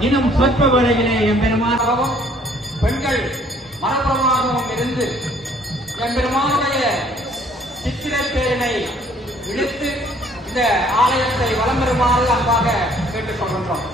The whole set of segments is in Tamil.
இன்னும் சொற்ப வேளையிலே எம்பெருமானாகவும் பெண்கள் மனப்பரமாகவும் இருந்து எம்பெருமானுடைய பேரினை இழுத்து இந்த ஆலயத்தை வலம் பெறுமாறு அன்பாக கேட்டுக் கொள்கின்றோம்.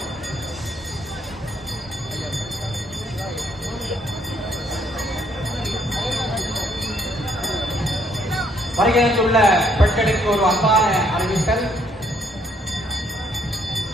உள்ள பெண்களுக்கு ஒரு அன்பான அறிவித்தல்.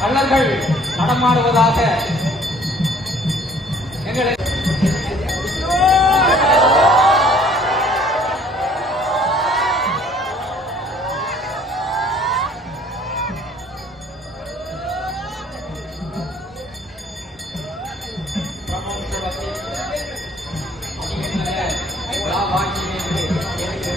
கள்ளர்கள் நடமாடுவதாக எங்களை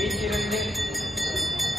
வீட்டிலிருந்து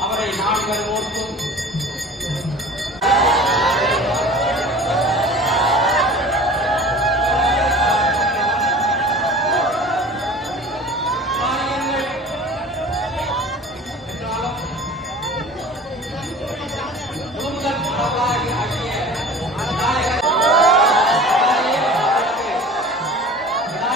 அவரை நாடி வருவோர்க்கும்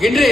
இன்று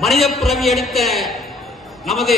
மனித பிறவி எடுத்த நமது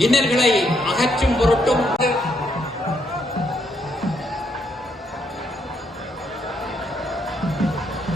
இன்னல்களை அகற்றும் பொருட்டும்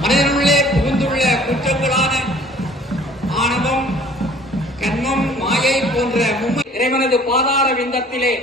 மனிதனுள்ளே புகுந்துள்ள குற்றங்களான ஆணவம் கன்மம் மாயை போன்ற இறைவனது பாதார விந்தத்திலே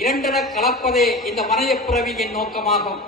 இரண்டென கலப்பதே இந்த மனையப்புறவியின் நோக்கமாகும்.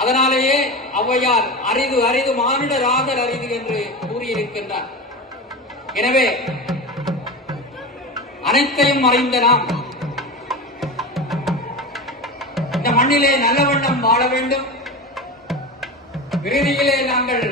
அதனாலேயே ஔவையார் அரிது அரிது மானிடர் ஆதல் அரிது என்று கூறியிருக்கின்றார். எனவே அனைத்தையும் அறிந்த நாம் இந்த மண்ணிலே நல்ல வண்ணம் வாழ வேண்டும். விடுதியிலே நாங்கள்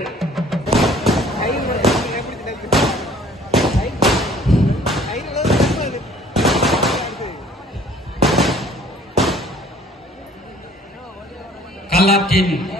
கல்லாற்றின்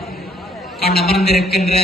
கண் அமர்ந்திருக்கின்ற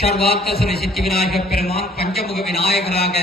சர்வாத்தசன சித்தி விநாயகப் பெருமான் பஞ்சமுக விநாயகராக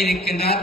இருக்கின்றார்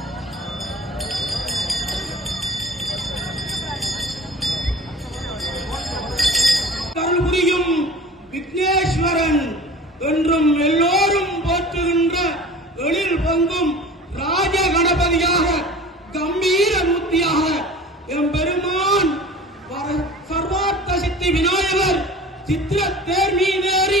சித்திர தேர் மீதேறி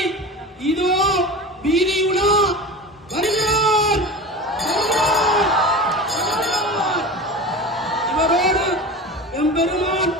இதோ வீதி உலா வருகிறார். இவரோடு எம்பெருமான்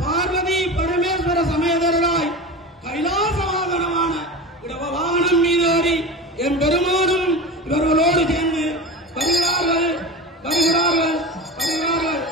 பார்வதி பரமேஸ்வர சமேதராய் கைலாச வாகனமான மீதேறி எம்பெருமானும் இவர்களோடு சேர்ந்து வருகிறார்கள் வருகிறார்கள் வருகிறார்கள்.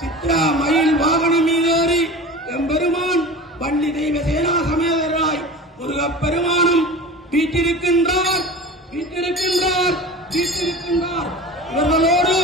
சித்ரா மய வாகனம் மீதேறி எம்பெருமான் வள்ளி தெய்வ சேனா சமேதராய் முருகப்பெருமானும் வீட்டிருக்கின்றார் வீட்டிருக்கின்றார் வீட்டிருக்கின்றார் இவர்களோடு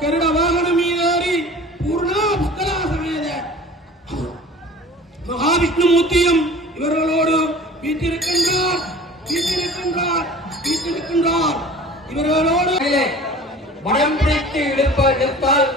கருட வாகனம் மீதேறி பூர்ணா புத்தலா சமேத மகாவிஷ்ணுமூர்த்தியும் இவர்களோடு வீட்டிருக்கின்றார் வீட்டிருக்கின்றார் வீட்டிருக்கின்றார் இவர்களோடு மனம் பிடித்து இழுப்ப இழுத்தால்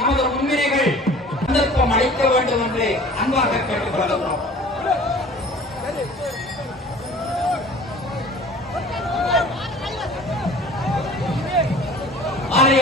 நமது முன்னிலைகள் சந்தர்ப்பம் அளிக்க வேண்டும் என்று அன்பாக கேட்டுக்கொள்கிறோம்.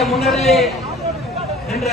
முன்னரே என்ற